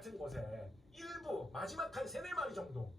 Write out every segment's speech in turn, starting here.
같은 곳에 일부 마지막 한 세네 마리 정도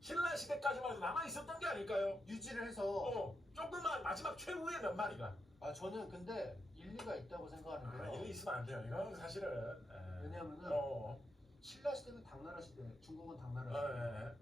신라 시대까지만 해도 남아 있었던 게 아닐까요? 유지를 해서 어, 조금만 마지막 최후의 몇 마리가 아 저는 근데 일리가 있다고 생각하는데요. 아, 일리 있으면 안 돼요. 이건 사실은 에, 왜냐하면은 어, 신라 시대는 당나라 시대, 중국은 당나라 어, 시대. 예, 예.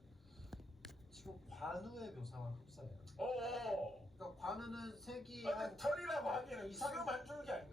지금 관우의 묘사와 흡사해요. 어, 어. 그러니까 관우는 색이 근데 한 털이라고 하기에는 이수염 한 줄기 아닌가?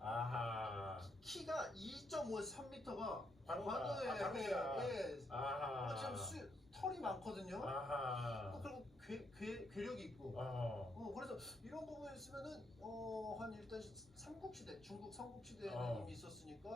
아하. 키가 2.53m가 관우가 관우의 아, 관우야. 예, 아하. 어, 지금 수, 털이 많거든요. 아하. 어, 그리고 괴, 괴, 괴력이 있고. 어. 어, 그래서 이런 부분이 있으면은 어, 한 일단 삼국시대, 중국 삼국시대에는 어. 이미 있었으니까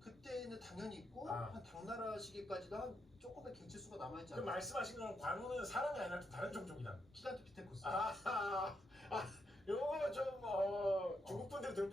그때는 당연히 있고 아. 한 당나라 시기까지도 한 조금의 갱체수가 남아있지 그 않아요? 말씀하신 건 관우는 사람이 아니라 좀 다른 종족이다. 기간트 피테쿠스. 아하. 아,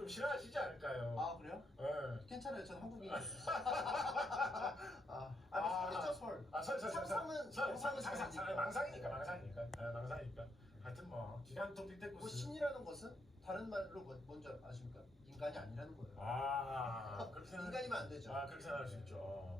싫어하시지 않을까요? 아, 그래요? 예. 괜찮아요. 저는 한국인이에요. 아, 아. 아, 설이죠, 설. 아, 설, 설, 설, 설. 상상은 설, 설, 상상, 상상이니까. 망상이니까, 망상이니까. 예, 망상이니까. 하여튼 뭐, 기간토 뭐 빅테쿠스. 신이라는 것은 다른 말로 뭐- 뭔지 아십니까? 인간이 아니라는 거예요. 아, 그렇게 생각, 인간이면 안 되죠. 아, 그렇게 생각할 수 있죠.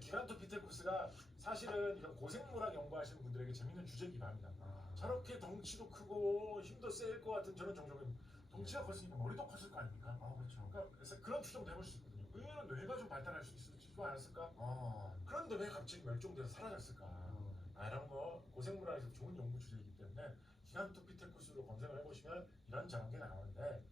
기간토 빅테쿠스가 사실은 이런 고생물학 연구하시는 분들에게 재밌는 주제이기도 합니다. 아, 저렇게 덩치도 크고 힘도 셀 것 같은 저런 종족은 덩치가 컸으니까 머리도 컸을 거 아닙니까? 아, 그렇죠. 그러니까 그래서 그런 추정도 해볼 수 있거든요. 의외로 뇌가 좀 발달할 수 있지 않았을까? 아, 그런데 왜 갑자기 멸종돼서 사라졌을까? 어. 아, 이런 거 고생물학에서 좋은 연구 주제이기 때문에 기간토피테쿠스로 검색을 해보시면 이런 저런 게 나오는데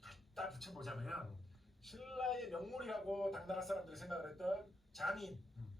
갖다 붙여보자면 신라의 명물이라고 당나라 사람들이 생각을 했던 장인 음.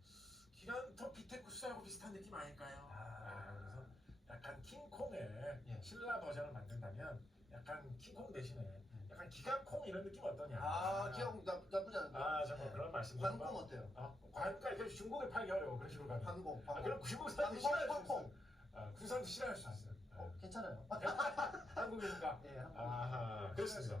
기간토피테쿠스하고 비슷한 느낌 아닐까요? 아. 그래서 약간 킹콩의 예. 신라 버전을 만든다면 약간 킹콩 대신에 약간 기가콩 이런 느낌 어떠냐? 아, 기억 나, 나쁘지 않은데. 아, 정말 네. 그런 말씀. 관공 어때요? 아, 관가 이게 중국에 팔기 어려워 그런 식으로 가면. 관공, 아, 관공. 그럼 중국 사람들이 관공, 싫어할 수 있어. 관공. 아, 그 사람도 싫어할 수 있어요. 어, 괜찮아요. 한국이니까. 예, 한국. 아하, 그렇습니다. 아,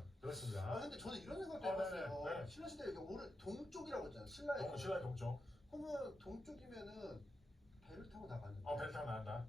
그렇습니다. 근데 저는 이런 생각도 어, 해봤어요. 네네, 네. 신라 시대 이게 오늘 동쪽이라고 했잖아요. 신라의 동, 신라 동쪽. 그러면 동쪽이면은 배를 타고 나갔는데 어, 벨타 나간다.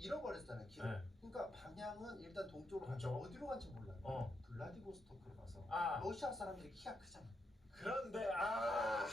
잃어버렸잖아요. 길을. 네. 그러니까 방향은 일단 동쪽으로 갔죠. 어디로 간지 몰라요. 어. 블라디보스토크로 가서 아, 러시아 사람들이 키가 크잖아. 그런데 아,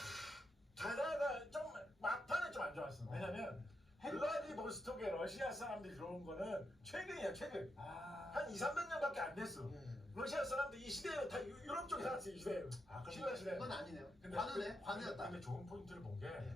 가다가 좀 막판에 좀 안 좋았어. 왜냐면 블라디보스톡에 러시아 사람들이 들어온 거는 최근이야, 최근. 아, 한 2, 300년밖에 안 됐어. 예. 러시아 사람들 이 시대에 다 유- 유럽 쪽에 살았어, 이 시대에. 아, 신라 시대. 이건 아니네요. 근데 관우네, 그- 관우였다. 근데 좋은 포인트를 본게 예.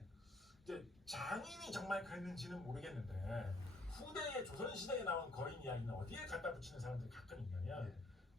이제 장인이 정말 그랬는지는 모르겠는데 후대의 조선 시대에 나온 거인 이야기는 어디에 갖다 붙이는 사람들이 가끔 있냐면 예.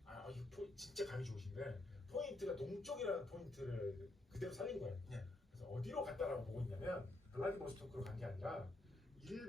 아, 이 포, 진짜 감이 좋으신데 포인트가 동쪽이라는 포인트를 그대로 살린 거예요. 예. 그래서 어디로 갔다라고 보고 있냐면 블라디보스토크로 간 게 아니라 일본